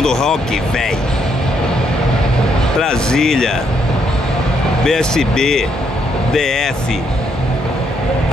rock, velho. Brasília, BSB, DF.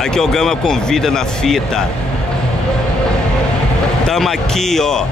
Aqui é o Gama Convida na fita. Tamo aqui, ó.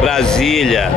Brasília.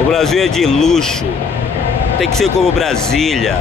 O Brasil é de luxo. Tem que ser como Brasília.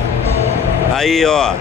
Aí, ó.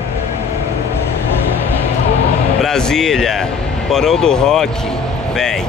Brasília. Porão do Rock, véi.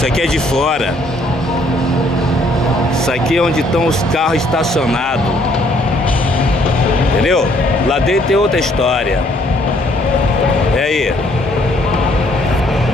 Isso aqui é de fora. Isso aqui é onde estão os carros estacionados. Entendeu? Lá dentro tem outra história. E aí?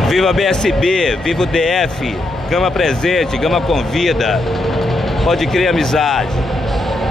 Viva BSB, viva o DF, Gama presente, Gama convida. Pode crer amizade.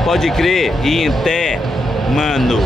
Pode crer e em mano.